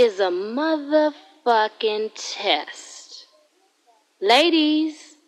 is a motherfucking test. Ladies,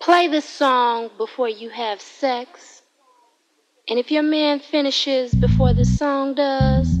play the song before you have sex. And if your man finishes before the song does,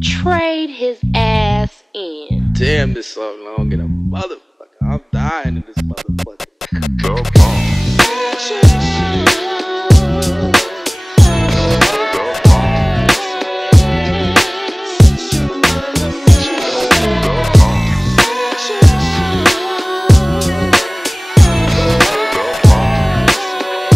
trade his ass in. Damn, this song long and a motherfucker. I'm dying in this motherfucker.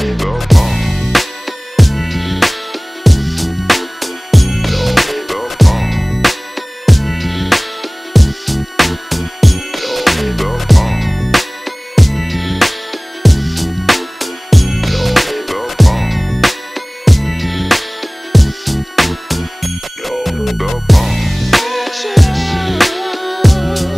Go.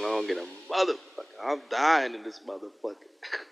Long in a motherfucker. I'm dying in this motherfucker.